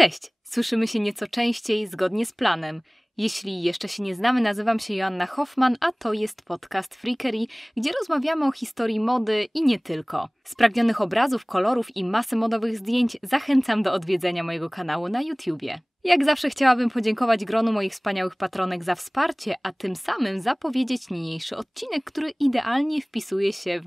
Cześć! Słyszymy się nieco częściej, zgodnie z planem. Jeśli jeszcze się nie znamy, nazywam się Joanna Hoffman, a to jest podcast Freakery, gdzie rozmawiamy o historii mody i nie tylko. Spragnionych obrazów, kolorów i masy modowych zdjęć zachęcam do odwiedzenia mojego kanału na YouTubie. Jak zawsze chciałabym podziękować gronu moich wspaniałych patronek za wsparcie, a tym samym zapowiedzieć niniejszy odcinek, który idealnie wpisuje się w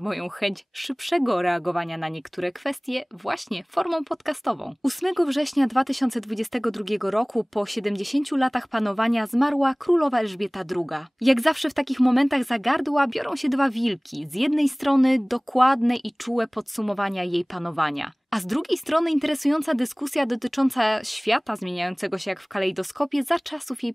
moją chęć szybszego reagowania na niektóre kwestie właśnie formą podcastową. 8 września 2022 roku, po 70 latach panowania, zmarła królowa Elżbieta II. Jak zawsze w takich momentach za gardła biorą się dwa wilki. Z jednej strony dokładne i czułe podsumowania jej panowania a z drugiej strony interesująca dyskusja dotycząca świata zmieniającego się jak w kalejdoskopie za czasów jej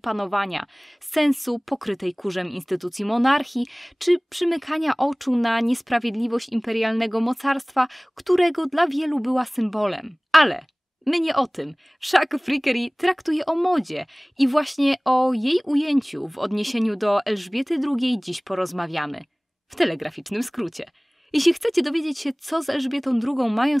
panowania, sensu pokrytej kurzem instytucji monarchii, czy przymykania oczu na niesprawiedliwość imperialnego mocarstwa, którego dla wielu była symbolem. Ale My nie o tym. Wszak Frickery traktuje o modzie i właśnie o jej ujęciu w odniesieniu do Elżbiety II dziś porozmawiamy. W telegraficznym skrócie. Jeśli chcecie dowiedzieć się, co z Elżbietą II mają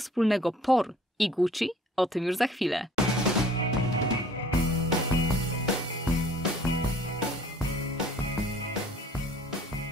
wspólnego Por i Gucci, o tym już za chwilę.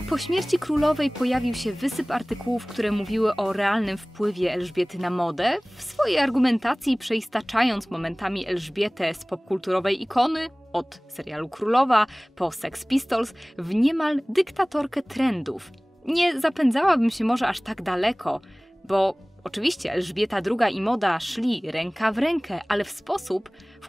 Po śmierci królowej pojawił się wysyp artykułów, które mówiły o realnym wpływie Elżbiety na modę, w swojej argumentacji przeistaczając momentami Elżbietę z popkulturowej ikony, od serialu Królowa po Sex Pistols, w niemal dyktatorkę trendów, nie zapędzałabym się może aż tak daleko, bo oczywiście Elżbieta II i moda szli ręka w rękę, ale w sposób, w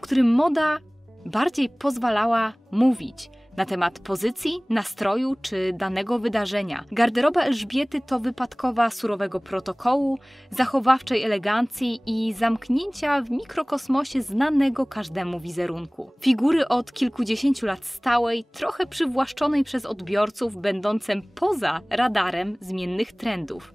którym moda bardziej pozwalała mówić, na temat pozycji, nastroju czy danego wydarzenia. Garderoba Elżbiety to wypadkowa surowego protokołu, zachowawczej elegancji i zamknięcia w mikrokosmosie znanego każdemu wizerunku. Figury od kilkudziesięciu lat stałej, trochę przywłaszczonej przez odbiorców, będącym poza radarem zmiennych trendów.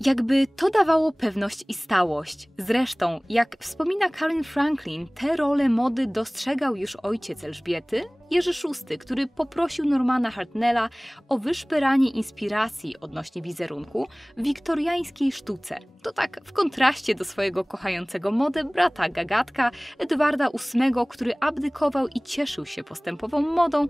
Jakby to dawało pewność i stałość. Zresztą, jak wspomina Karen Franklin, te role mody dostrzegał już ojciec Elżbiety, Jerzy VI, który poprosił Normana Hartnella o wyszperanie inspiracji odnośnie wizerunku w wiktoriańskiej sztuce. To tak w kontraście do swojego kochającego modę brata Gagatka, Edwarda VIII, który abdykował i cieszył się postępową modą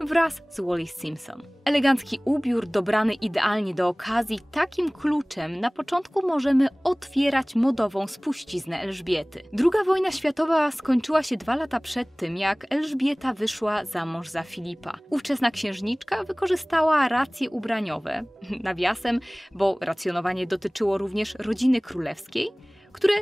wraz z Wallis Simpson. Elegancki ubiór dobrany idealnie do okazji, takim kluczem na początku możemy otwierać modową spuściznę Elżbiety. Druga wojna światowa skończyła się dwa lata przed tym, jak Elżbieta wyszła za mąż za Filipa. Ówczesna księżniczka wykorzystała racje ubraniowe, nawiasem, bo racjonowanie dotyczyło również rodziny królewskiej, które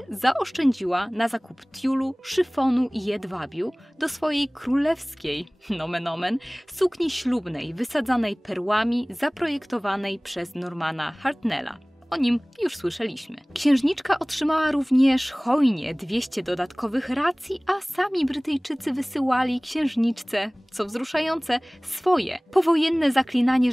zaoszczędziła na zakup tiulu, szyfonu i jedwabiu do swojej królewskiej, nomen omen, sukni ślubnej wysadzanej perłami, zaprojektowanej przez Normana Hartnella. O nim już słyszeliśmy. Księżniczka otrzymała również hojnie 200 dodatkowych racji, a sami Brytyjczycy wysyłali księżniczce, co wzruszające, swoje. Powojenne zaklinanie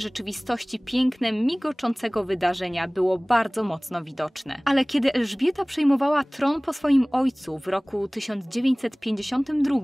rzeczywistości pięknem migoczącego wydarzenia było bardzo mocno widoczne. Ale kiedy Elżbieta przejmowała tron po swoim ojcu w roku 1952,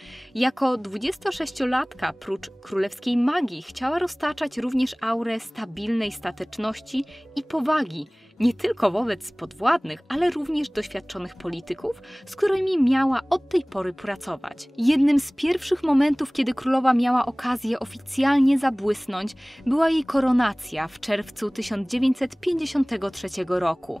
jako 26-latka prócz królewskiej magii chciała roztaczać również aurę stabilnej stateczności i powagi, nie tylko wobec podwładnych, ale również doświadczonych polityków, z którymi miała od tej pory pracować. Jednym z pierwszych momentów, kiedy królowa miała okazję oficjalnie zabłysnąć, była jej koronacja w czerwcu 1953 roku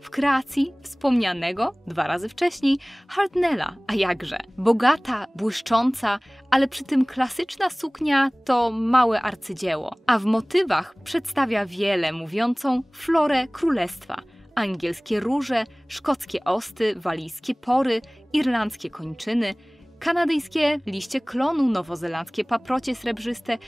w kreacji wspomnianego dwa razy wcześniej Hartnella, a jakże. Bogata, błyszcząca, ale przy tym klasyczna suknia to małe arcydzieło, a w motywach przedstawia wiele mówiącą florę królestwa. Angielskie róże, szkockie osty, walijskie pory, irlandzkie kończyny – kanadyjskie liście klonu, nowozelandzkie paprocie srebrzyste,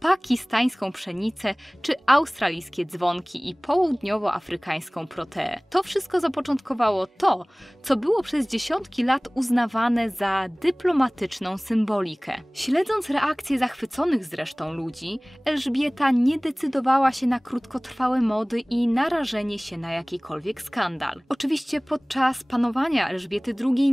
pakistańską pszenicę czy australijskie dzwonki i południowoafrykańską proteę. To wszystko zapoczątkowało to, co było przez dziesiątki lat uznawane za dyplomatyczną symbolikę. Śledząc reakcje zachwyconych zresztą ludzi, Elżbieta nie decydowała się na krótkotrwałe mody i narażenie się na jakikolwiek skandal. Oczywiście podczas panowania Elżbiety II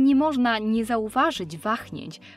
nie można nie zauważyć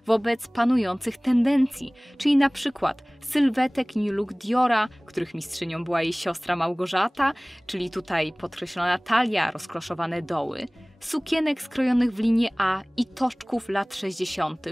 wobec panujących tendencji, czyli na przykład sylwetek New Look Diora, których mistrzynią była jej siostra Małgorzata, czyli tutaj podkreślona talia, rozkloszowane doły, sukienek skrojonych w linie A i toczków lat 60.,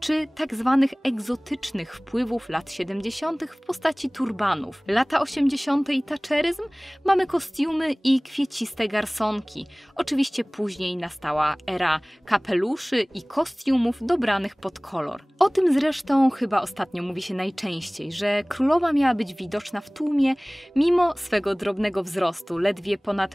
czy tak zwanych egzotycznych wpływów lat 70. w postaci turbanów. Lata 80. i taczeryzm mamy kostiumy i kwieciste garsonki. Oczywiście później nastała era kapeluszy i kostiumów dobranych pod kolor. O tym zresztą chyba ostatnio mówi się najczęściej, że królowa miała być widoczna w tłumie mimo swego drobnego wzrostu, ledwie ponad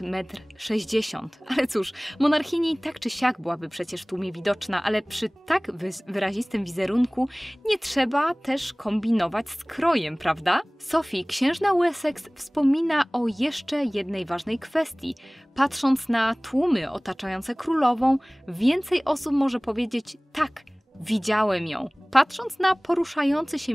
1,60 m. Ale cóż, monarchini tak czy siak byłaby przecież w tłumie widoczna, ale przy tak wyrazistym wizerunku nie trzeba też kombinować z krojem, prawda? Sophie, księżna Wessex, wspomina o jeszcze jednej ważnej kwestii. Patrząc na tłumy otaczające królową, więcej osób może powiedzieć tak, widziałem ją. Patrząc na poruszający się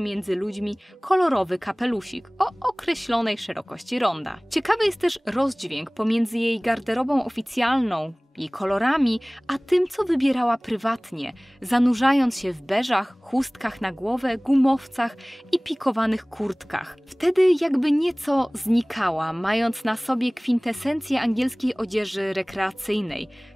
między ludźmi kolorowy kapelusik o określonej szerokości ronda. Ciekawy jest też rozdźwięk pomiędzy jej garderobą oficjalną, i kolorami, a tym, co wybierała prywatnie, zanurzając się w beżach, chustkach na głowę, gumowcach i pikowanych kurtkach. Wtedy jakby nieco znikała, mając na sobie kwintesencję angielskiej odzieży rekreacyjnej,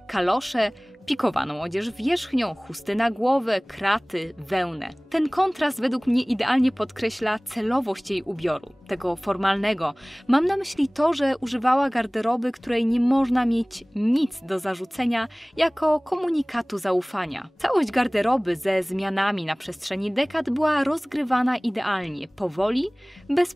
kalosze, pikowaną odzież wierzchnią, chusty na głowę, kraty, wełnę. Ten kontrast według mnie idealnie podkreśla celowość jej ubioru, tego formalnego. Mam na myśli to, że używała garderoby, której nie można mieć nic do zarzucenia jako komunikatu zaufania. Całość garderoby ze zmianami na przestrzeni dekad była rozgrywana idealnie, powoli, bez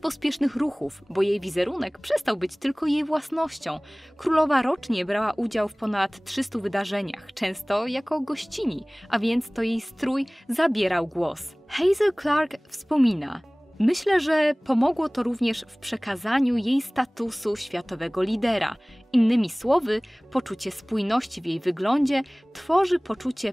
pospiesznych ruchów, bo jej wizerunek przestał być tylko jej własnością. Królowa rocznie brała udział w ponad 300 wydarzeniach, często jako gościni, a więc to jej strój zabierał głos. Hazel Clark wspomina, Myślę, że pomogło to również w przekazaniu jej statusu światowego lidera. Innymi słowy, poczucie spójności w jej wyglądzie tworzy poczucie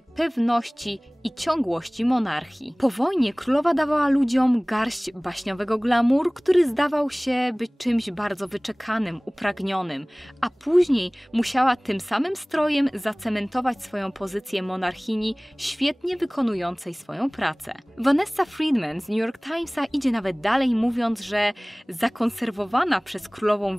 pewności i ciągłości monarchii. Po wojnie królowa dawała ludziom garść baśniowego glamour, który zdawał się być czymś bardzo wyczekanym, upragnionym, a później musiała tym samym strojem zacementować swoją pozycję monarchini, świetnie wykonującej swoją pracę. Vanessa Friedman z New York Timesa idzie nawet dalej, mówiąc, że zakonserwowana przez królową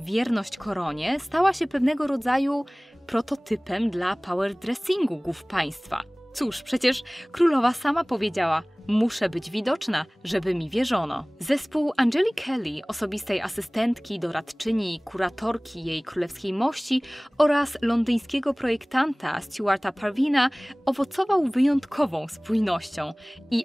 wierność koronie stała się pewnego rodzaju prototypem dla power dressingu głów państwa. Cóż, przecież królowa sama powiedziała: Muszę być widoczna, żeby mi wierzono. Zespół Angeli Kelly, osobistej asystentki, doradczyni, kuratorki jej królewskiej mości oraz londyńskiego projektanta Stuarta Parvina owocował wyjątkową spójnością i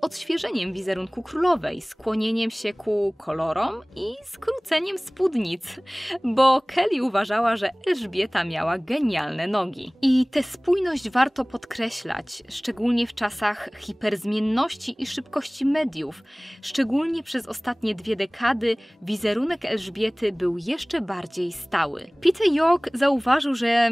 odświeżeniem wizerunku królowej, skłonieniem się ku kolorom i skróceniem spódnic, bo Kelly uważała, że Elżbieta miała genialne nogi. I tę spójność warto podkreślać, szczególnie w czasach hiperzmienności i szybkości mediów. Szczególnie przez ostatnie dwie dekady wizerunek Elżbiety był jeszcze bardziej stały. Peter York zauważył, że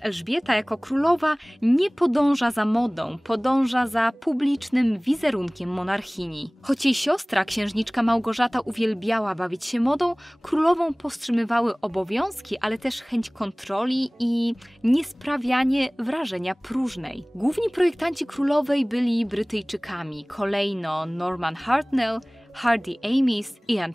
Elżbieta jako królowa nie podąża za modą, podąża za publicznym wizerunkiem monarchini. Choć jej siostra, księżniczka Małgorzata, uwielbiała bawić się modą, królową powstrzymywały obowiązki, ale też chęć kontroli i niesprawianie wrażenia próżnej. Główni projektanci królowej byli Brytyjczykami, kolejno Norman Hartnell, Hardy Amis, Ian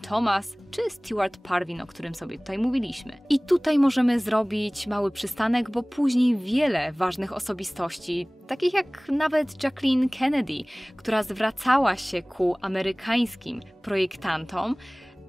Thomas czy Stuart Parvin, o którym sobie tutaj mówiliśmy. I tutaj możemy zrobić mały przystanek, bo później wiele ważnych osobistości, takich jak nawet Jacqueline Kennedy, która zwracała się ku amerykańskim projektantom,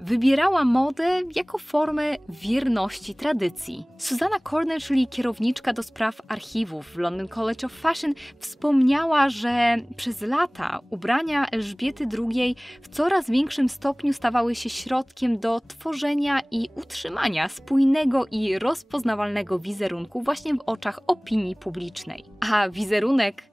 wybierała modę jako formę wierności tradycji. Susanna Corner, czyli kierowniczka do spraw archiwów w London College of Fashion, wspomniała, że przez lata ubrania Elżbiety II w coraz większym stopniu stawały się środkiem do tworzenia i utrzymania spójnego i rozpoznawalnego wizerunku właśnie w oczach opinii publicznej. A wizerunek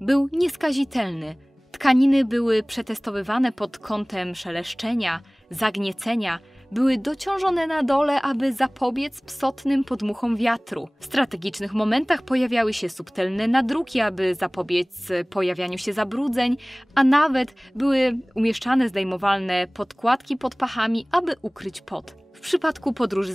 był nieskazitelny. Tkaniny były przetestowywane pod kątem szeleszczenia, zagniecenia były dociążone na dole, aby zapobiec psotnym podmuchom wiatru. W strategicznych momentach pojawiały się subtelne nadruki, aby zapobiec pojawianiu się zabrudzeń, a nawet były umieszczane zdejmowalne podkładki pod pachami, aby ukryć pot. W przypadku podróży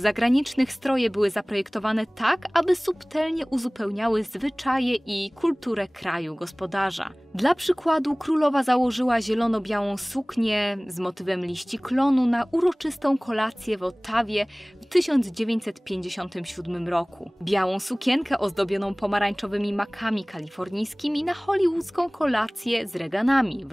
zagranicznych stroje były zaprojektowane tak, aby subtelnie uzupełniały zwyczaje i kulturę kraju gospodarza. Dla przykładu królowa założyła zielono-białą suknię z motywem liści klonu na uroczystą kolację w Ottawie w 1957 roku. Białą sukienkę ozdobioną pomarańczowymi makami kalifornijskimi na hollywoodzką kolację z Reganami w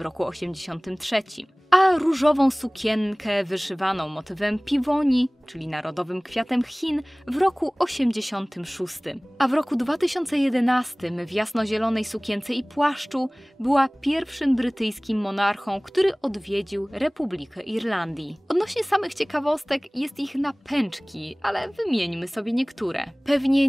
roku 1983 a różową sukienkę wyszywaną motywem piwoni, czyli narodowym kwiatem Chin, w roku 86. A w roku 2011 w jasnozielonej sukience i płaszczu była pierwszym brytyjskim monarchą, który odwiedził Republikę Irlandii. Odnośnie samych ciekawostek jest ich na pęczki, ale wymieńmy sobie niektóre. Pewnie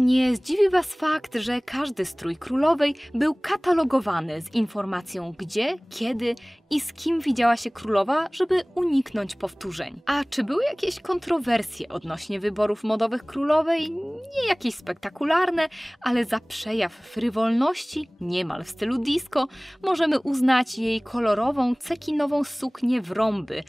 nie zdziwi Was fakt, że każdy strój królowej był katalogowany z informacją gdzie, kiedy i z kim widziała się królowa, żeby uniknąć powtórzeń. A czy były jakieś kontrowersje odnośnie wyborów modowych królowej? Nie jakieś spektakularne, ale za przejaw frywolności, niemal w stylu disco, możemy uznać jej kolorową, cekinową suknię w rąby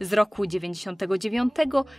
z roku 99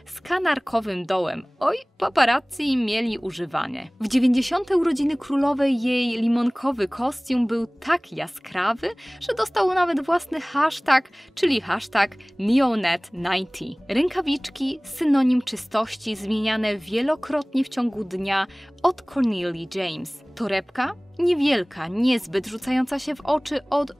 z kanarkowym dołem. Oj, paparazzi mieli używanie. W 90. urodziny królowej jej limonkowy kostium był tak jaskrawy, że dostał nawet własny hashtag, czyli hashtag Neonet90. Rękawiczki, synonim czystości, zmieniane wielokrotnie w ciągu dnia od Cornelia James. Torebka? Niewielka, niezbyt rzucająca się w oczy od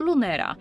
Lunera.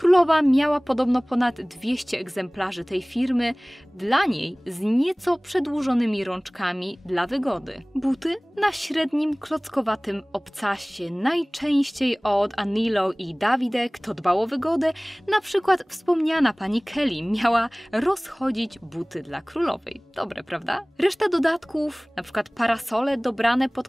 Królowa miała podobno ponad 200 egzemplarzy tej firmy, dla niej z nieco przedłużonymi rączkami dla wygody. Buty na średnim, klockowatym obcasie, najczęściej od Anilo i Dawidek, to dbał o wygodę, na przykład wspomniana pani Kelly miała rozchodzić buty dla królowej. Dobre, prawda? Reszta dodatków, na przykład parasole dobrane pod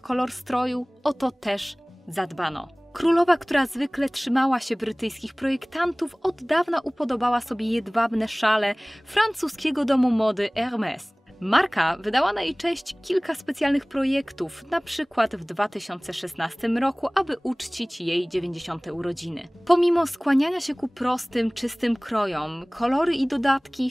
kolor stroju, o to też zadbano. Królowa, która zwykle trzymała się brytyjskich projektantów, od dawna upodobała sobie jedwabne szale francuskiego domu mody Hermès. Marka wydała na jej cześć kilka specjalnych projektów, na przykład w 2016 roku, aby uczcić jej 90. urodziny. Pomimo skłaniania się ku prostym, czystym krojom, kolory i dodatki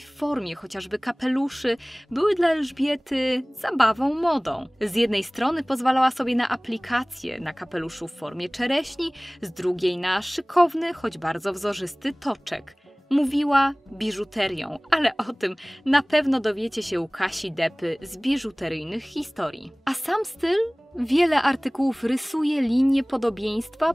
w formie chociażby kapeluszy były dla Elżbiety zabawą modą. Z jednej strony pozwalała sobie na aplikację na kapeluszu w formie czereśni, z drugiej na szykowny, choć bardzo wzorzysty toczek mówiła biżuterią, ale o tym na pewno dowiecie się u Kasi Depy z biżuteryjnych historii. A sam styl Wiele artykułów rysuje linię podobieństwa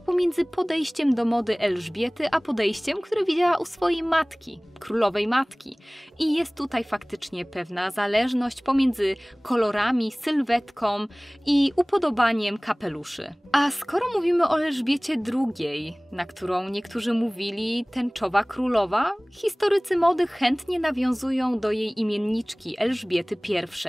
pomiędzy podejściem do mody Elżbiety, a podejściem, które widziała u swojej matki, królowej matki. I jest tutaj faktycznie pewna zależność pomiędzy kolorami, sylwetką i upodobaniem kapeluszy. A skoro mówimy o Elżbiecie II, na którą niektórzy mówili tęczowa królowa, historycy mody chętnie nawiązują do jej imienniczki Elżbiety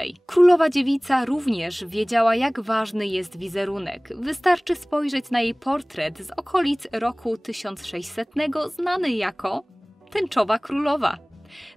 I. Królowa dziewica również wiedziała, jak ważny ważny jest wizerunek. Wystarczy spojrzeć na jej portret z okolic roku 1600, znany jako tęczowa królowa.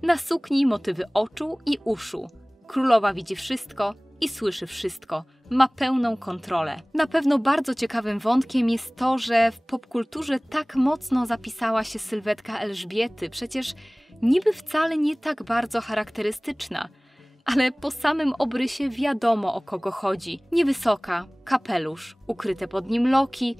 Na sukni motywy oczu i uszu. Królowa widzi wszystko i słyszy wszystko, ma pełną kontrolę. Na pewno bardzo ciekawym wątkiem jest to, że w popkulturze tak mocno zapisała się sylwetka Elżbiety, przecież niby wcale nie tak bardzo charakterystyczna – ale po samym obrysie wiadomo o kogo chodzi. Niewysoka, kapelusz, ukryte pod nim loki,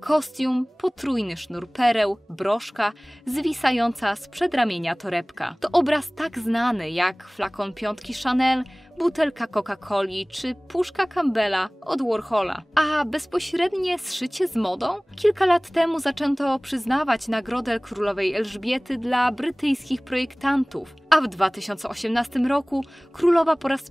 kostium, potrójny sznur pereł, broszka, zwisająca z przedramienia torebka. To obraz tak znany jak flakon piątki Chanel, butelka Coca-Coli czy puszka Campbella od Warhola. A bezpośrednie zszycie z modą? Kilka lat temu zaczęto przyznawać nagrodę królowej Elżbiety dla brytyjskich projektantów, a w 2018 roku królowa po raz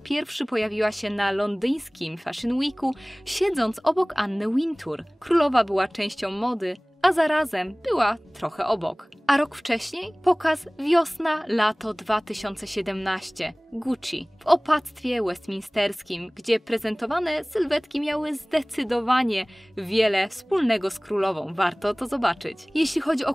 pierwszy pojawiła się na londyńskim Fashion Weeku, siedząc obok Anny Wintour. Królowa była częścią mody, a zarazem była trochę obok. A rok wcześniej pokaz wiosna-lato 2017 Gucci w opactwie westminsterskim, gdzie prezentowane sylwetki miały zdecydowanie wiele wspólnego z królową. Warto to zobaczyć. Jeśli chodzi o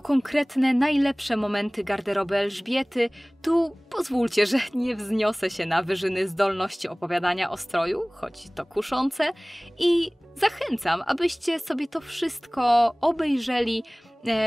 konkretne, najlepsze momenty garderoby Elżbiety, tu pozwólcie, że nie wzniosę się na wyżyny zdolności opowiadania o stroju, choć to kuszące, i zachęcam, abyście sobie to wszystko obejrzeli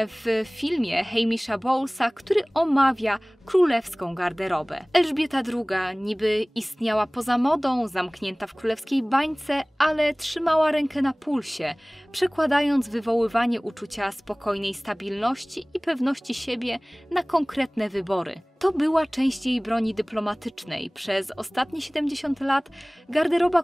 w filmie Hamisha Bowlesa, który omawia królewską garderobę. Elżbieta II niby istniała poza modą, zamknięta w królewskiej bańce, ale trzymała rękę na pulsie, przekładając wywoływanie uczucia spokojnej stabilności i pewności siebie na konkretne wybory. To była część jej broni dyplomatycznej. Przez ostatnie 70 lat garderoba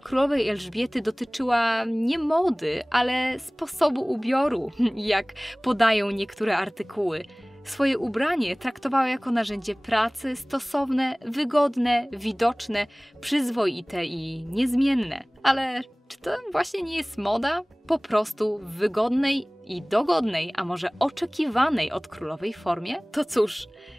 królowej Elżbiety dotyczyła nie mody, ale sposobu ubioru, jak podają niektóre artykuły. Swoje ubranie traktowała jako narzędzie pracy stosowne, wygodne, widoczne, przyzwoite i niezmienne. Ale czy to właśnie nie jest moda? Po prostu w wygodnej i dogodnej, a może oczekiwanej od królowej formie? To cóż,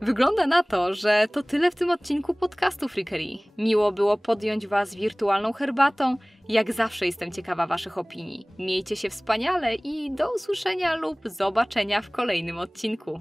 Wygląda na to, że to tyle w tym odcinku podcastu Freakery. Miło było podjąć Was wirtualną herbatą. Jak zawsze jestem ciekawa Waszych opinii. Miejcie się wspaniale i do usłyszenia lub zobaczenia w kolejnym odcinku.